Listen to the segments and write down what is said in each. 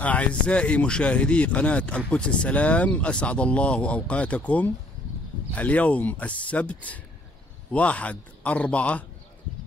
أعزائي مشاهدي قناة القدس السلام أسعد الله أوقاتكم. اليوم السبت واحد أربعة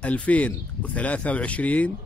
ألفين وثلاثة وعشرين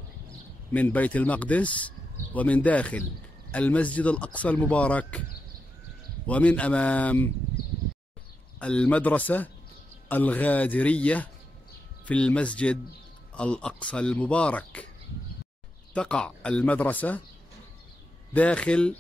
من بيت المقدس ومن داخل المسجد الأقصى المبارك ومن أمام المدرسة الغادرية في المسجد الأقصى المبارك. تقع المدرسة داخل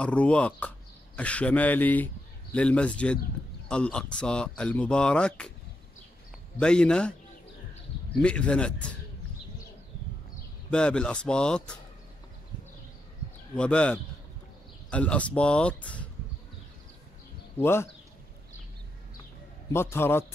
الرواق الشمالي للمسجد الأقصى المبارك بين مئذنة باب الأصباط وباب الأصباط ومطهرة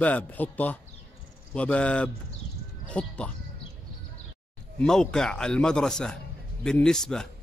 باب حطة وباب حطة. موقع المدرسة بالنسبة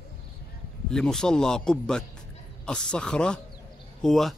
لمصلى قبة الصخرة هو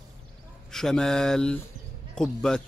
شمال قبة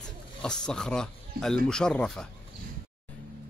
الصخرة المشرفة.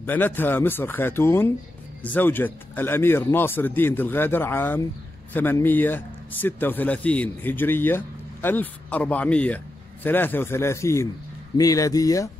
بنتها مصر خاتون زوجة الأمير ناصر الدين دلغادر عام 836 هجرية 1433 ميلادية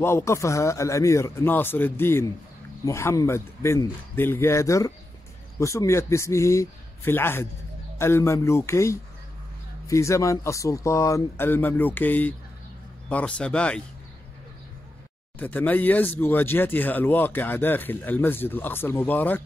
وأوقفها الأمير ناصر الدين محمد بن دلقادر وسميت باسمه في العهد المملوكي في زمن السلطان المملوكي برسبائي تتميز بواجهتها الواقعة داخل المسجد الأقصى المبارك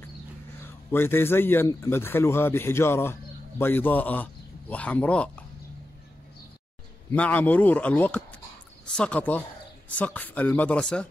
ويتزين مدخلها بحجارة بيضاء وحمراء. مع مرور الوقت سقط سقف المدرسة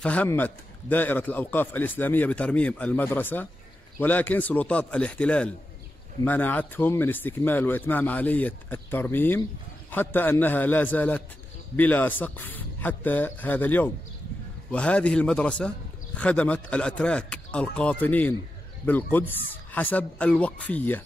فهمت دائرة الأوقاف الإسلامية بترميم المدرسة ولكن سلطات الاحتلال منعتهم من استكمال وإتمام عملية الترميم حتى أنها لا زالت بلا سقف حتى هذا اليوم. وهذه المدرسة خدمت الأتراك القاطنين بالقدس حسب الوقفية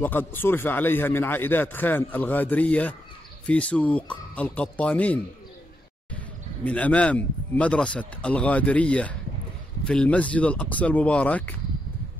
وقد صرف عليها من عائدات خان الغادرية في سوق القطانين. من أمام مدرسة الغادرية في المسجد الأقصى المبارك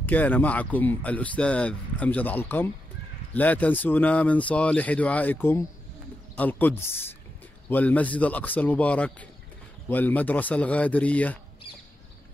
كان معكم الأستاذ أمجد علقم. لا تنسونا من صالح دعائكم القدس والمسجد الأقصى المبارك والمدرسة الغادرية.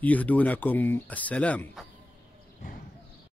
يهدونكم السلام.